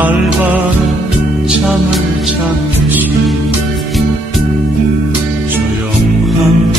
갈바 잠을 잠시 조용한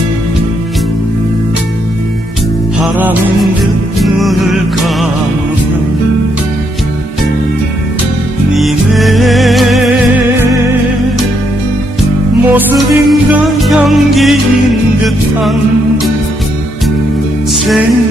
눈을 감으면 님의 모습인가 향기인 듯한 생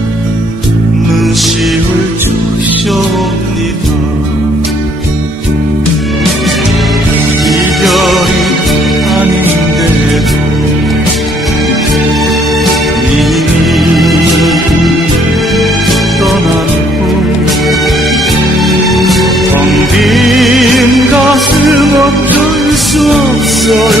수 없어요.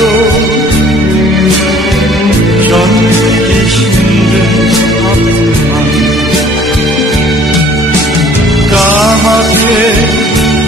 견디기 힘든 아픔만 까맣게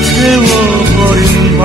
태워버린 밤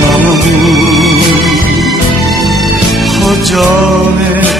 너무 허전해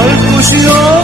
alkışlıyor